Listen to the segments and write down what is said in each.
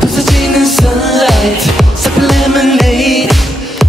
부서지는 sunlight Sipping lemonade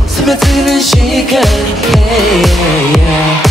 스며드는 시간 yeah, yeah, yeah.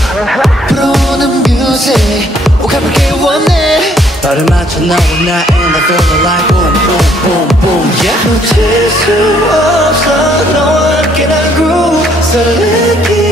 불어오는 music 오가볍게 원해 너를 맞춰 너와 나 And I feel like boom boom boom boom yeah 놓칠 수 없어 너와 함께란 groove 설레기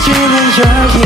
지는 열기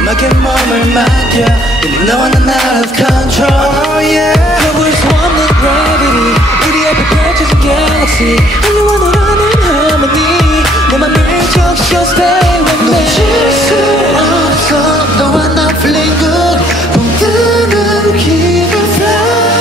음악에 몸을 맡겨 이미 너와 난 out of control oh, yeah. 거부할 수 없는 gravity 우리 앞에 펼쳐진 galaxy 아니와 너라는 harmony 내 맘을 적셔 stay with me 놓칠 수 없어 너와 나 feeling good 붕 뜨는 기분 fly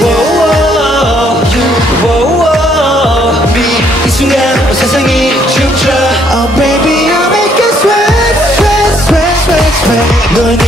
Whoa, you, whoa, whoa. 이, 이 순간 온 세상이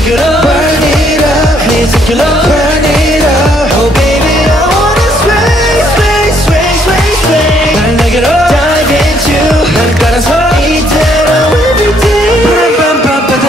널 내게로 Burn it up 네 새끼로 Burn it up Oh baby I wanna sway sway sway sway sway 날 내게로 Dive into 날 따라서 이대로 everyday 빰빰빰빠담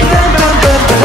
빰빰빰빠담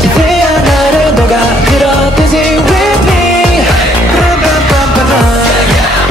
기대야 나를 너가 들어 dancing with me 빰빰빰빠담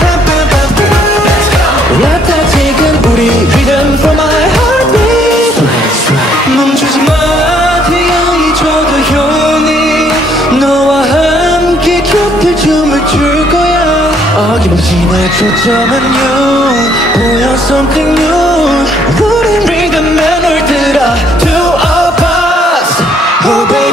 빰빰빰빠담 올라타 지금 우리 김없이 내 초점은 you 보여 something new 우린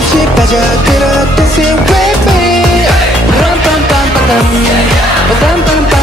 손쓸 틈 없이 빠져들어 dancing with me 빠람빰빰빠람 빠람빰빰